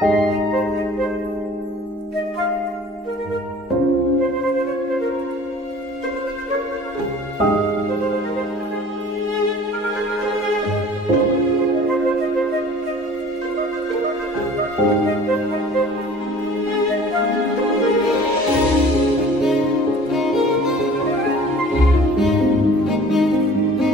Thank you.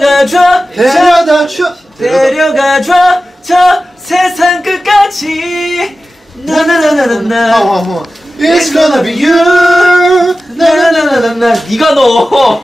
데려가줘 데려다 줘. 데려가줘 저 세상 끝까지. 나나나나나나. 하와하 It's gonna be you. 나나나나나 네가 넣어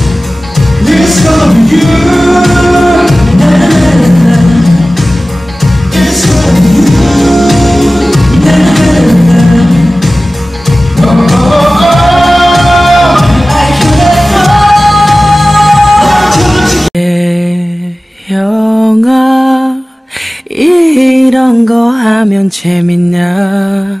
하면 재밌냐?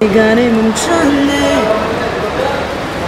시간이 멈췄네.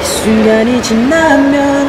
이 순간이 지나면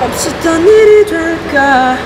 없었던 일이 될까?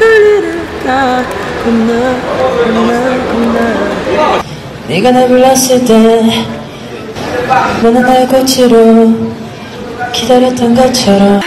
별일일까? 겁나 겁나 겁나. 네가 나 불렀을 때 너는 날 꽃으로 기다렸던 것처럼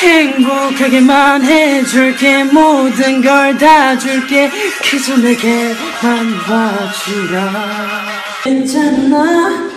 행복하게만 해줄게. 모든 걸 다 줄게. 그저 내게만 와주라. 괜찮아?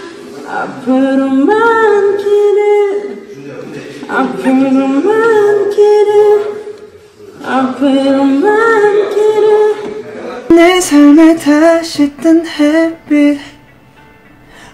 앞으로만 길을 앞으로만 길을 앞으로만 길을 내 삶에 다시 뜬 햇빛.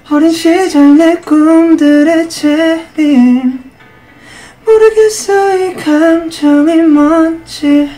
어린 시절 내 꿈들의 재림 모르겠어 이 감정이 뭔지.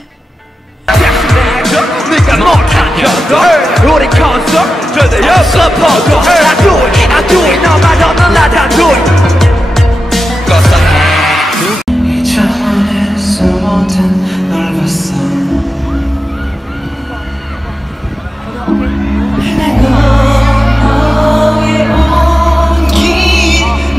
네가 못하냐고 우리 it 저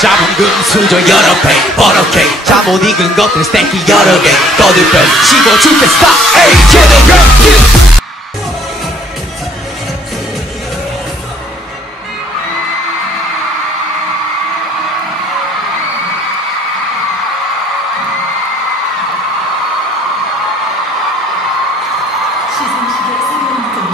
잡은 금수저 여러 배 버럭해. 잠못 익은 것들 스테이크 여러 개. 거들별 씹어줄게 스탑 에이 제대로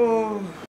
Oh.